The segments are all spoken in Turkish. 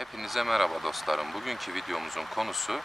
Hepinize merhaba dostlarım. Bugünkü videomuzun konusu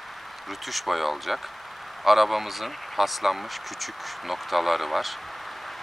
rütüş boya olacak. Arabamızın paslanmış küçük noktaları var.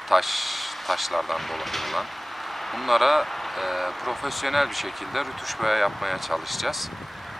Taş, taşlardan dolayı Bunlara e, profesyonel bir şekilde rütüş boya yapmaya çalışacağız.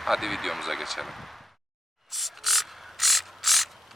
Hadi videomuza geçelim.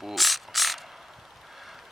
Bu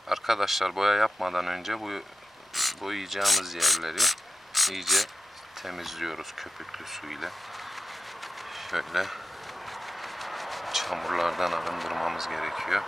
arkadaşlar boya yapmadan önce bu boyayacağımız yerleri iyice temizliyoruz köpüklü su ile. Şöyle çamurlardan arındırmamız gerekiyor.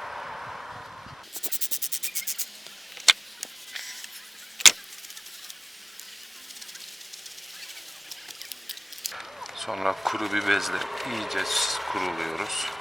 Sonra kuru bir bezle iyice kuruluyoruz.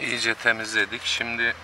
İyice temizledik. Şimdi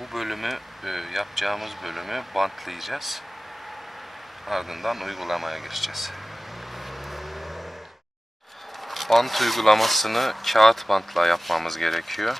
bu bölümü e, yapacağımız bölümü bantlayacağız. Ardından uygulamaya geçeceğiz. Bant uygulamasını kağıt bantla yapmamız gerekiyor.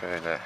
Şöyle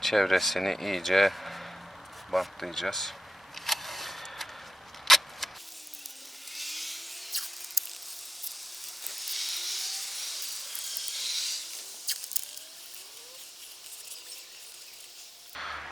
çevresini iyice bantlayacağız.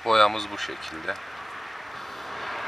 Boyamız bu şekilde.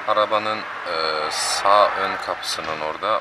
Arabanın e, sağ ön kapısının orada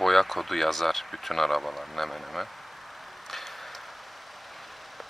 boya kodu yazar bütün arabaların hemen hemen.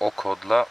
O kodla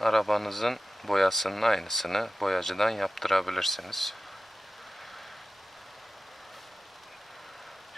arabanızın boyasının aynısını boyacıdan yaptırabilirsiniz.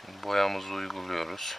Şimdi boyamızı uyguluyoruz.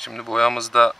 Şimdi boyamızda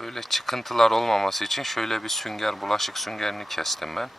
böyle çıkıntılar olmaması için şöyle bir sünger, bulaşık süngerini kestim ben.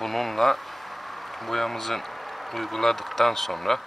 Bununla boyamızın uyguladıktan sonra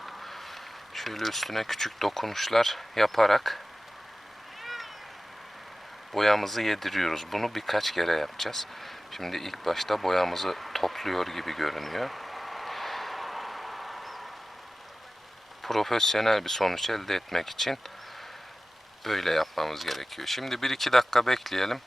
şöyle üstüne küçük dokunuşlar yaparak boyamızı yediriyoruz. Bunu birkaç kere yapacağız. Şimdi ilk başta boyamızı topluyor gibi görünüyor. Profesyonel bir sonuç elde etmek için böyle yapmamız gerekiyor. Şimdi 1-2 dakika bekleyelim.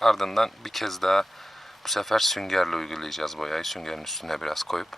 Ardından bir kez daha bu sefer süngerle uygulayacağız boyayı. Süngerin üstüne biraz koyup.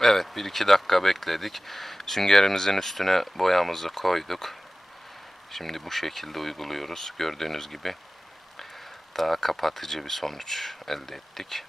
Evet 1-2 dakika bekledik. Süngerimizin üstüne boyamızı koyduk. Şimdi bu şekilde uyguluyoruz. Gördüğünüz gibi daha kapatıcı bir sonuç elde ettik.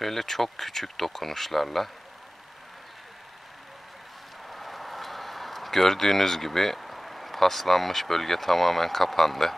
şöyle çok küçük dokunuşlarla gördüğünüz gibi paslanmış bölge tamamen kapandı.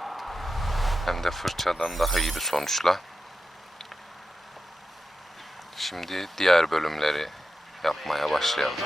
Hem de fırçadan daha iyi bir sonuçla. Şimdi diğer bölümleri yapmaya başlayalım.